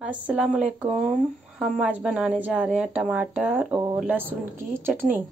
अस्सलाम वालेकुम हम आज बनाने जा रहे हैं टमाटर और लहसुन की चटनी।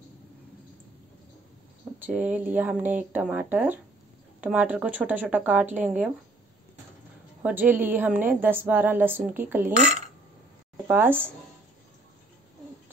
जे, लिया हमने एक टमाटर। टमाटर को छोटा छोटा काट लेंगे अब। और जे, लिए हमने दस बारह लहसुन की कलियाँ। मेरे पास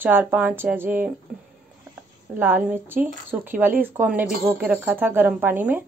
चार पाँच है जे, लाल मिर्ची, सूखी वाली। इसको हमने भिगो के रखा था गर्म पानी में।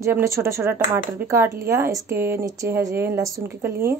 जे, हमने छोटा छोटा टमाटर भी काट लिया। इसके नीचे है जे लहसुन की कलियाँ।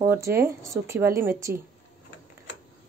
और जे सूखी वाली मिर्ची।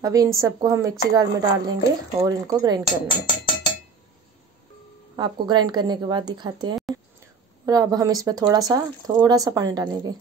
अभी इन सबको हम मिक्सी जार में डाल देंगे और इनको ग्राइंड करना है। आपको ग्राइंड करने के बाद दिखाते हैं। और अब हम इसमें थोड़ा सा थोड़ा सा पानी डालेंगे।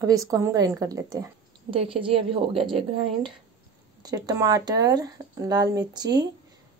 अब इसको हम ग्राइंड कर लेते हैं। देखिए जी, अभी हो गया जी ग्राइंड जो टमाटर, लाल मिर्ची,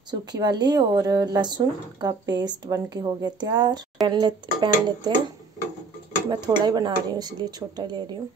सूखी वाली और लहसुन का पेस्ट बन के हो गया तैयार। पैन लेते पैन लेते हैं। मैं थोड़ा ही बना रही हूँ, इसलिए छोटा ले रही हूँ।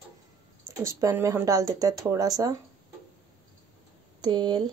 उस पैन में हम डाल देते हैं थोड़ा सा तेल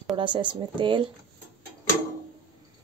थोड़ा सा इसमें तेल।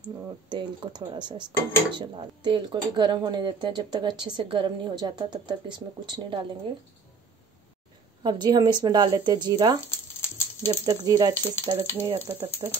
और तेल को थोड़ा सा इसको चला तेल को भी गर्म होने देते हैं। जब तक अच्छे से गर्म नहीं हो जाता, तब तक इसमें कुछ नहीं डालेंगे। अब जी हम इसमें डाल देते हैं जीरा। जब तक जीरा अच्छे से तड़क नहीं जाता, तब तक।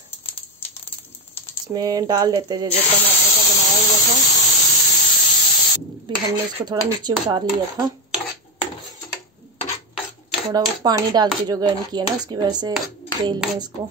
इसमें डाल देते हैं जो टमाटर का बनाया हुआ था। भी हमने इसको थोड़ा नीचे उतार लिया था। थोड़ा वो पानी डाल के जो गर्म किया ना, उसकी वजह से तेल में इसको।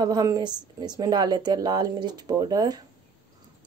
अब हम इस, इसमें डाल लेते हैं लाल मिर्च पाउडर,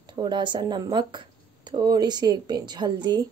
थोड़ा सा नमक, थोड़ी सी एक पिंच हल्दी,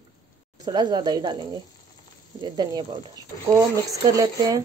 थोड़ा ज़्यादा ही डालेंगे, ये धनिया पाउडर को मिक्स कर लेते हैं।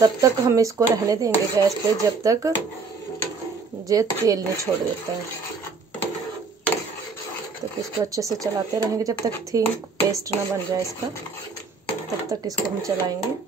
तब तक हम इसको रहने देंगे गैस पे, जब तक ये तेल नहीं छोड़ देते है। तब इसको अच्छे से चलाते रहेंगे। जब तक थिक पेस्ट ना बन जाए इसका, तब तक इसको हम चलाएँगे।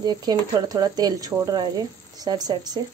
देखिए मैं थोड़ा थोड़ा तेल छोड़ रहा है ये, साइड साइड से।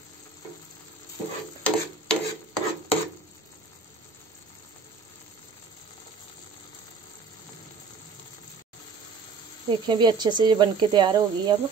देखिए भी अच्छे से ये बन के तैयार हो गई अब।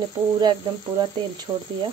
इसने पूरा एकदम पूरा तेल छोड़ दिया।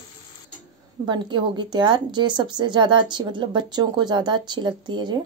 बन के होगी तैयार। ये सबसे ज़्यादा अच्छी मतलब बच्चों को ज़्यादा अच्छी लगती है ये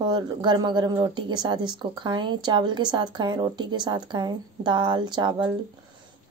और गर्मा गर्म रोटी के साथ इसको खाएँ, चावल के साथ खाएँ, रोटी के साथ खाएँ। दाल, चावल,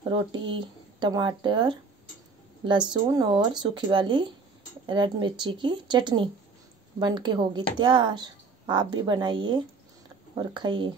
रोटी, टमाटर, लहसुन और सूखी वाली रेड मिर्ची की चटनी। बन के होगी तैयार। आप भी बनाइए और खाइए।